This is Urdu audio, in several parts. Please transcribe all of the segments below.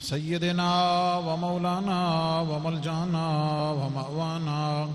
سيدنا ومولانا وملجانا ومأوانا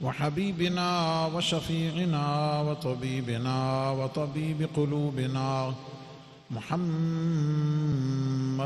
وحبيبنا وشفيعنا وطبيبنا وطبيب قلوبنا محمد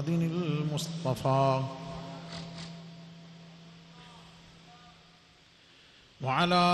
المصطفى. وعلى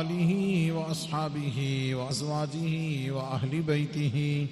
آله وأصحابه وأزواجه وأهل بيته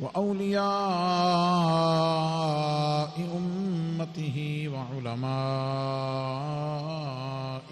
وأولياء أمته وعلماء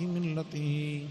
ملته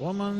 ومن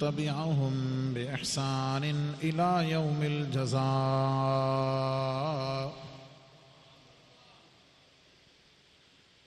تبعهم بإحسان إلى يوم الجزاء.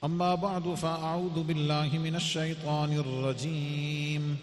أما بعد فأعوذ بالله من الشيطان الرجيم.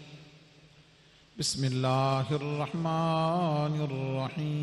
بسم الله الرحمن الرحيم.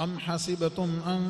أم حسبتم أن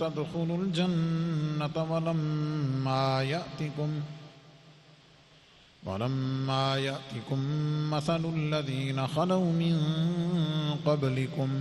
تدخلوا الجنة ولما يأتكم ولما يأتكم مثل الذين خلوا من قبلكم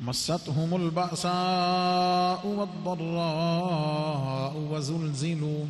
مستهم البأساء والضراء وزلزلوا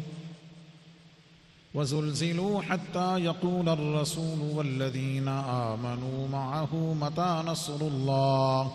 وزلزلوا حتى يقول الرسول والذين آمنوا معه متى نصر الله؟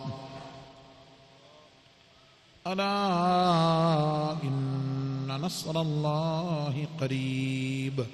ألا إن نصر الله قريب.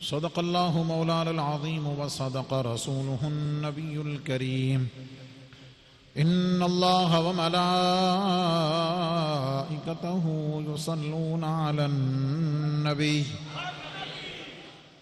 صدق الله مولانا العظيم وصدق رسوله النبي الكريم. إن الله وملائكته يصلون على النبي.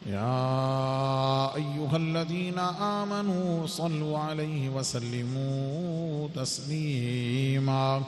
يا أيها الذين آمنوا صلوا عليه وسلموا تسليما.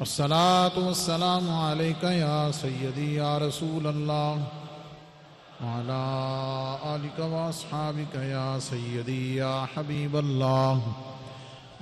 الصلاة والسلام عليك يا سيدي يا رسول الله. وعلى آلك وأصحابك يا سيدي يا حبيب الله.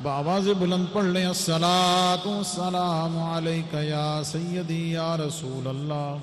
بآواز بلند پڑھ لیں الصلاة والسلام علیکہ یا سیدی یا رسول اللہ۔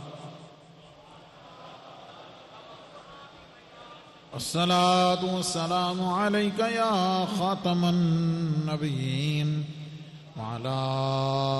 الصلاة والسلام عليك يا خاتم النبيين وعلى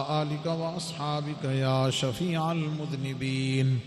آلك وأصحابك يا شفيع المذنبين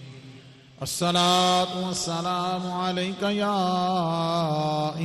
الصلاة والسلام عليك يا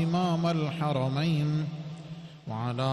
امام الحرمين وعلى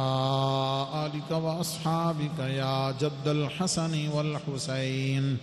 آلك وأصحابك يا جد الحسن والحسين.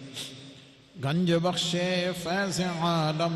گنج بخش فیض عالم،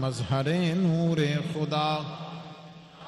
مظہر نور خدا.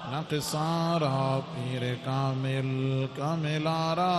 نقصارا پیر کامل کاملارا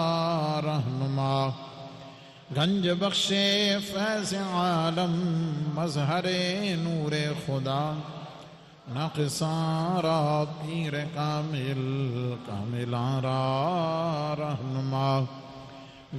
رہنما. گنج بخش فیض عالم، مظہر نور خدا. نقصارا پیر کامل کاملارا رہنما۔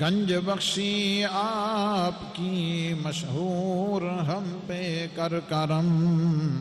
گنج بخشی آپ کی مشہور ہم پہ کر کرم۔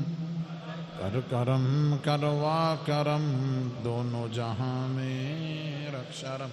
کر کرم، کروا کرم، دونوں جہاں میں رکھ شرم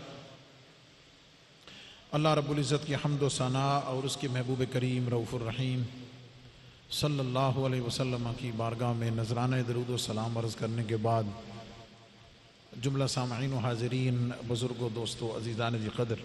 اللہ رب العزت کی حمد و ثناء اور اس کے محبوب کریم رعف الرحیم۔ صلی اللہ علیہ وسلم کی بارگاہ میں نذرانہ درود و سلام عرض کرنے کے بعد، جملہ سامعین و حاضرین، بزرگ و دوستو عزیزان جی قدر،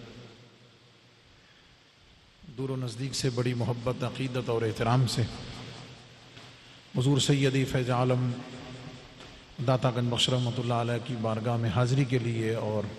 دور و نزدیک سے بڑی محبت، عقیدت اور احترام سے، حضور سیدی فیض عالم داتا گنج بخش رحمۃ اللہ علیہ کی بارگاہ میں حاضری کے لیے اور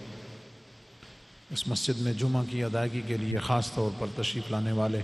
اس مسجد میں جمعہ کی ادائیگی کے لیے خاص طور پر تشریف لانے والے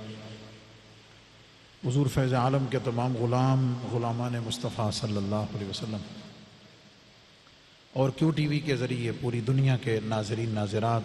حضور فیض عالم کے تمام غلام غلامان مصطفیٰ صلی اللہ علیہ وسلم اور کیو ٹی وی کے ذریعے پوری دنیا کے ناظرین، ناظرات،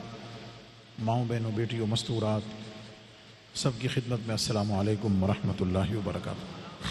ماؤں بہنوں، بیٹیوں، مستورات، سب کی خدمت میں السلام علیکم ورحمۃ اللہ وبرکاتہ۔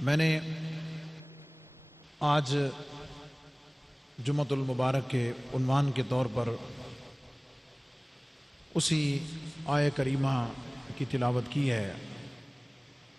میں نے آج جمعۃ المبارک کے عنوان کے طور پر اسی آئے کریمہ کی تلاوت کی ہے۔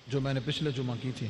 جو میں نے پچھلے جمعہ کی تھی۔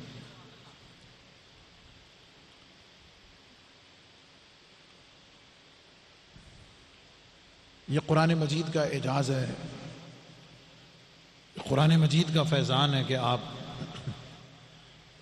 یہ قرآن مجید کا اعجاز ہے۔ قرآن مجید کا فیضان ہے کہ آپ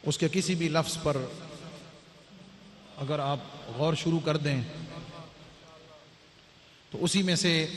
اس کے کسی بھی لفظ پر اگر آپ غور شروع کر دیں تو اسی میں سے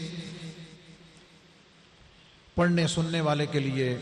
پڑھنے سننے والے کے لیے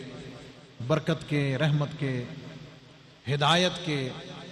برکت کے، رحمت کے، ہدایت کے،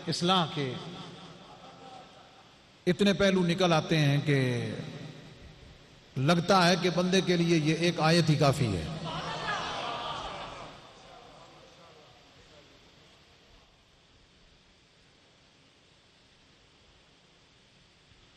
اصلاح کے اتنے پہلو نکل آتے ہیں کہ لگتا ہے کہ بندے کے لیے یہ ایک آیت ہی کافی ہے۔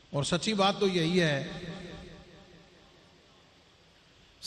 اور سچی بات تو یہی ہے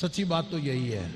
سچی بات تو یہی ہے۔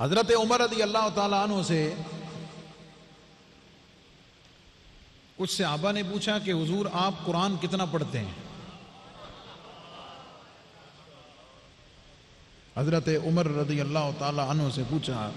حضرت عمر رضی اللہ تعالیٰ عنہ سے کچھ صحابہ نے پوچھا کہ حضور آپ قرآن کتنا پڑھتے ہیں؟ حضرت عمر رضی اللہ تعالی عنہ سے پوچھا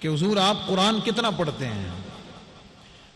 کہ حضور آپ قرآن کتنا پڑھتے ہیں؟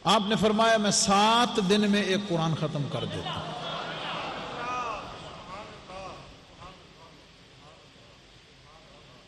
آپ نے فرمایا میں سات دن میں ایک قرآن ختم کر دیتا ہوں۔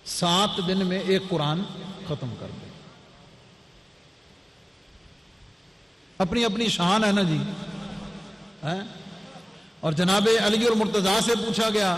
سات دن میں ایک قرآن ختم کر دے۔ اپنی اپنی شان ہے نا جی۔ اور جناب علی اور مرتضی سے پوچھا گیا۔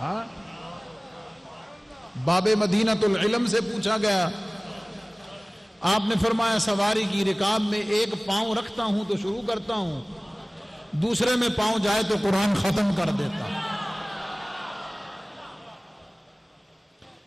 ہاں؟ باب مدینہ العلم سے پوچھا گیا۔ آپ نے فرمایا سواری کی رکاب میں ایک پاؤں رکھتا ہوں تو شروع کرتا ہوں۔ دوسرے میں پاؤں جائے تو قرآن ختم کر دیتا۔ ہوں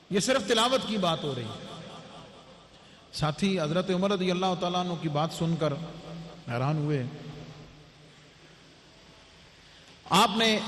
یہ صرف تلاوت کی بات ہو رہی ہے۔ ساتھی، حضرت عمر رضی اللہ تعالیٰ عنہ کی بات سن کر حیران ہوئے۔ آپ نے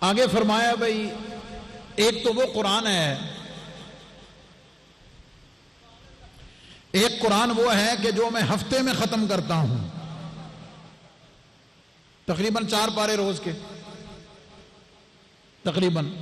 آگے فرمایا، بھائی، ایک تو وہ قرآن ہے، ایک قرآن وہ ہے کہ جو میں ہفتے میں ختم کرتا ہوں۔ تقریباً چار پارے روز کے۔ تقریباً۔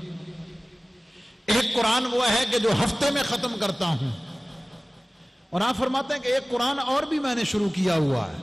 ایک قرآن وہ ہے کہ جو ہفتے میں ختم کرتا ہوں۔ اور آپ فرماتے ہیں کہ ایک قرآن اور بھی میں نے شروع کیا ہوا ہے۔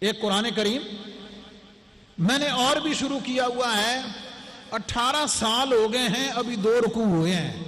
ایک قرآن کریم میں نے اور بھی شروع کیا ہوا ہے۔ اٹھارہ سال ہو گئے ہیں، ابھی دو رکو ہوئے ہیں۔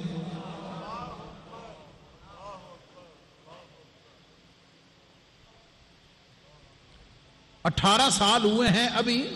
اٹھارہ سال ہوئے ہیں، ابھی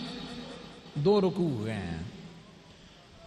دو رکو ہوئے ہیں۔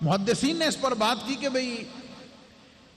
محدثین نے اس پر بات کی کہ بھئی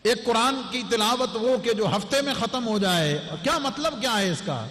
ایک قرآن کی تلاوت وہ کہ جو ہفتے میں ختم ہو جائے، کیا مطلب کیا ہے اس کا؟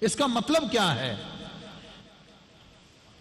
اس کا مطلب کیا ہے؟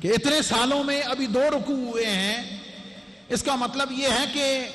کہ اتنے سالوں میں ابھی دو رکو ہوئے ہیں، اس کا مطلب یہ ہے کہ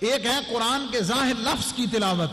ایک ہے قرآن کے ظاہر لفظ کی تلاوت۔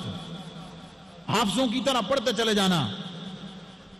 حافظوں کی طرح پڑھتے چلے جانا،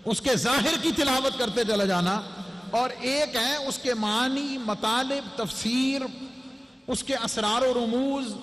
اس کے ظاہر کی تلاوت کرتے چلے جانا۔ اور ایک ہے اس کے معنی، مطالب، تفسیر، اس کے اسرار و رموز۔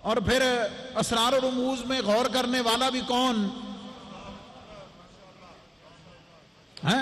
اور پھر اسرار و رموز میں غور کرنے والا بھی کون؟ ہے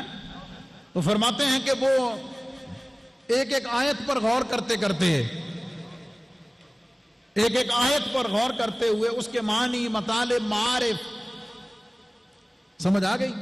تو فرماتے ہیں کہ وہ ایک ایک آیت پر غور کرتے کرتے، ایک ایک آیت پر غور کرتے ہوئے اس کے معنی، مطالب، معارف، سمجھ آ گئی؟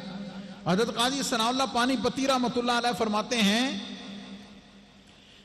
حضرت قاضی ثناء اللہ پانی پتی رحمت اللہ علیہ فرماتے ہیں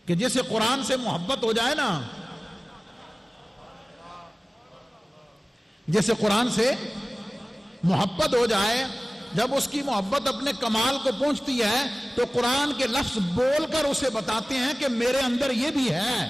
کہ جیسے قرآن سے محبت ہو جائے نا جیسے قرآن سے محبت ہو جائے، جب اس کی محبت اپنے کمال کو پہنچتی ہے، تو قرآن کے لفظ بول کر اسے بتاتے ہیں کہ میرے اندر یہ بھی ہے۔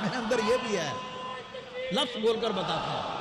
میرے اندر یہ بھی ہے۔ لفظ بول کر بتاتے ہیں۔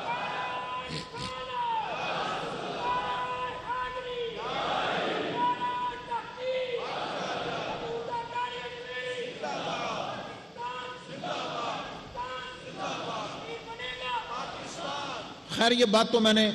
خیر، یہ بات تو میں نے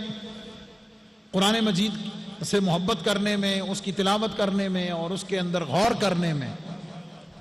قرآن مجید سے محبت کرنے میں، اس کی تلاوت کرنے میں اور اس کے اندر غور کرنے میں،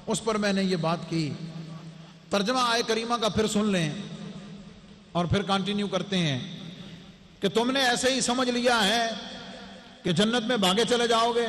اس پر میں نے یہ بات کی۔ ترجمہ آئے کریمہ کا پھر سن لیں اور پھر کنٹینیو کرتے ہیں کہ تم نے ایسے ہی سمجھ لیا ہے کہ جنت میں بھاگے چلے جاؤ گے،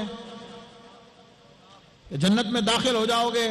کہ جنت میں داخل ہو جاؤ گے۔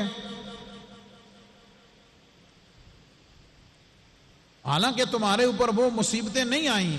حالانکہ تمہارے اوپر وہ مصیبتیں نہیں آئیں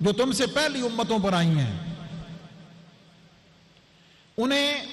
جو تم سے پہلی امتوں پر آئی ہیں۔ انہیں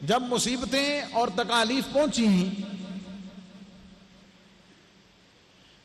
جب مصیبتیں اور تکالیف پہنچی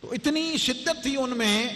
تو اتنی شدت تھی ان میں،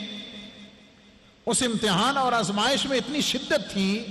اس امتحان اور آزمائش میں اتنی شدت تھی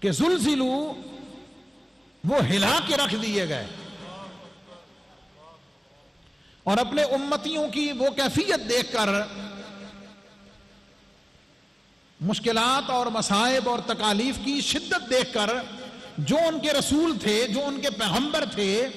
کہ زلزلو وہ ہلا کے رکھ دیے گئے۔ اور اپنے امتیوں کی وہ کیفیت دیکھ کر مشکلات اور مسائب اور تکالیف کی شدت دیکھ کر جو ان کے رسول تھے، جو ان کے پیغمبر تھے،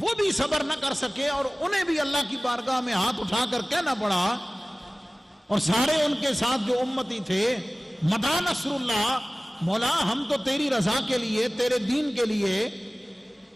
وہ بھی صبر نہ کر سکے اور انہیں بھی اللہ کی بارگاہ میں ہاتھ اٹھا کر کہنا پڑا۔ اور سارے ان کے ساتھ جو امتی تھے مدا نصر اللہ، مولا، ہم تو تیری رضا کے لیے، تیرے دین کے لیے،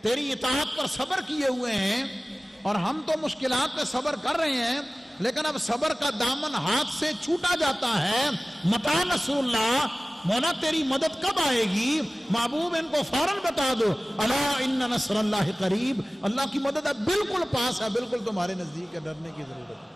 تیری اطاعت پر صبر کیے ہوئے ہیں۔ اور ہم تو مشکلات پہ صبر کر رہے ہیں، لیکن اب صبر کا دامن ہاتھ سے چھوٹا جاتا ہے۔ متا نصر اللہ مولا تیری مدد کب آئے گی؟ محبوب، ان کو فوراً بتا دو۔ اللہ ان نصر اللہ قریب۔ اللہ کی مدد اب بالکل پاس ہے، بالکل تمہارے نزدیک ہے، ڈرنے کی ضرورت ہے۔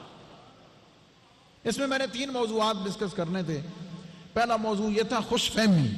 اس میں میں نے تین موضوعات ڈسکس کرنے تھے۔ پہلا موضوع یہ تھا خوش فہمی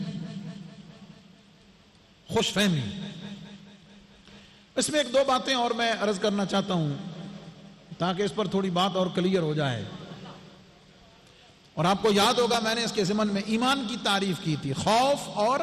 خوش فہمی اس میں ایک دو باتیں اور میں عرض کرنا چاہتا ہوں تاکہ اس پر تھوڑی بات اور کلیئر ہو جائے۔ اور آپ کو یاد ہوگا میں نے اس کے ضمن میں ایمان کی تعریف کی تھی، خوف اور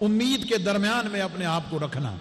امید کے درمیان میں اپنے آپ کو رکھنا۔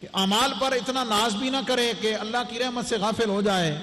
کہ امال پر اتنا ناز بھی نہ کرے کہ اللہ کی رحمت سے غافل ہو جائے۔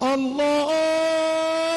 اللہ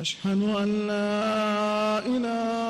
أشهد أن لا إله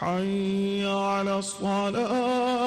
حي على الصلاة.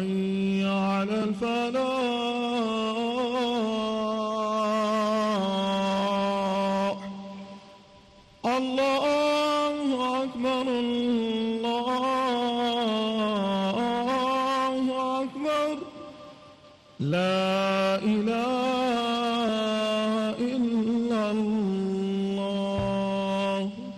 Amen.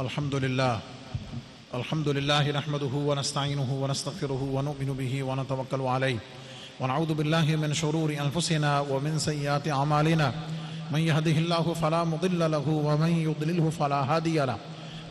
الحمد لله الحمد لله نحمده ونستعينه ونستغفره ونؤمن به ونتوكل عليه. ونعوذ بالله من شرور أنفسنا ومن سيئات أعمالنا. من يهده الله فلا مضل له ومن يضلله فلا هادي له.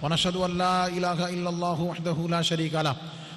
ونشهد أن لا إله إلا الله وحده لا شريك له.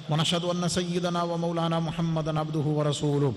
ونشهد أن سيدنا ومولانا محمدا عبده ورسوله.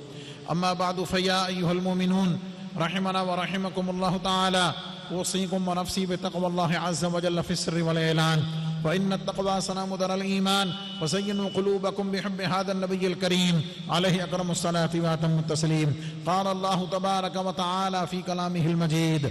أما بعد فيا أيها المؤمنون رحمنا ورحمكم الله تعالى. أوصيكم ونفسي بتقوى الله عز وجل في السر والإعلان. وإن التقوى سنام در الإيمان. وزينوا قلوبكم بحب هذا النبي الكريم. عليه أكرم الصلاة وأتم التسليم. قال الله تبارك وتعالى في كلامه المجيد.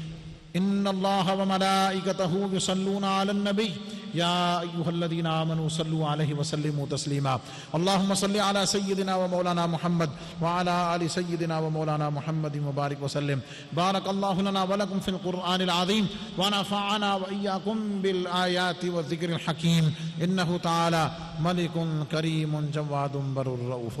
إن الله وملائكته يصلون على النبي. يا أيها الذين آمنوا صلوا عليه وسلموا تسليما. اللهم صل على سيدنا ومولانا محمد وعلى آل سيدنا ومولانا محمد وبارك وسلم. بارك الله لنا ولكم في القرآن العظيم ونفعنا وإياكم بالآيات والذكر الحكيم. إنه تعالى ملك كريم جواد بر الرؤوف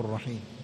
الرحيم.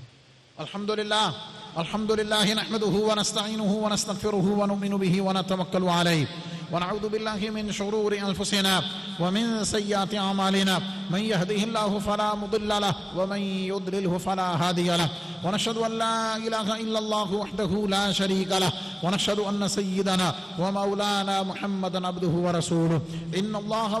الحمد لله الحمد لله نحمده ونستعينه ونستغفره ونؤمن به ونتوكل عليه ونعوذ بالله من شرور أنفسنا ومن سيئات أعمالنا. من يهده الله فلا مضل له ومن يضلله فلا هادي له. ونشهد أن لا إله إلا الله وحده لا شريك له ونشهد أن سيدنا ومولانا محمدا عبده ورسوله. إن الله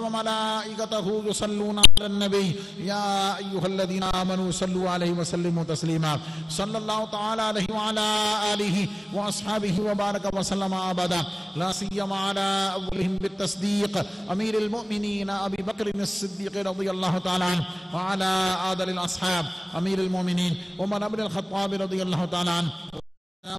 وملائكته يصلون على النبي. يا أيها الذين آمنوا صلوا عليه وسلموا تسليما. صلى الله تعالى عليه وعلى آله وأصحابه وبارك وسلم ابدا. لا سيما على أولهم بالتصديق. أمير المؤمنين أبي بكر الصديق رضي الله تعالى عنه وعلى آدل الأصحاب. أمير المؤمنين. عمر بن الخطاب رضي الله تعالى عنه.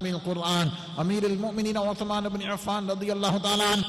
من القرآن أمير المؤمنين عثمان بن عفان رضي الله تعالى عنه.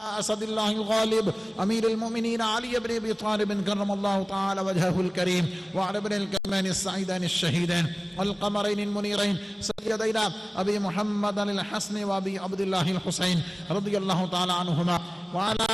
أسد الله الغالب أمير المؤمنين علي بن أبي طالب كرم الله تعالى وجهه الكريم وعلى ابن الكريمين السعيدين الشهيدين والقمرين المنيرين سيدينا أبي محمد الحسن وأبي عبد الله الحسين رضي الله تعالى عنهما. وعلى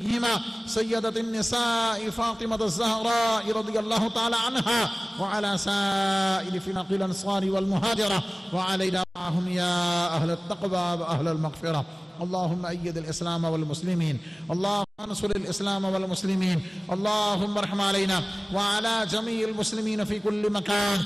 أمهما سيدة النساء فاطمة الزهراء رضي الله تعالى عنها وعلى سائر فنق الأنصار والمهاجرة وعلينا معهم يا أهل التقوى وأهل المغفرة. اللهم أيد الإسلام والمسلمين اللهم انصر الإسلام والمسلمين اللهم ارحم علينا وعلى جميع المسلمين في كل مكان.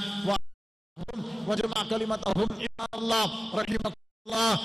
وجمع كلمتهم عباد الله رحمكم الله.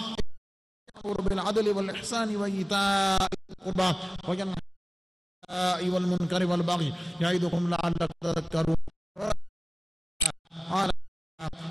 يأمر بالعدل والإحسان وإيتاء القربى وينهى والمنكر والبغي. يعظكم لعلكم تذكرون.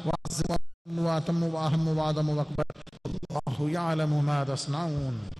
وعزم وأتم وأهم وادم وأكبر. الله يعلم ما تصنعون.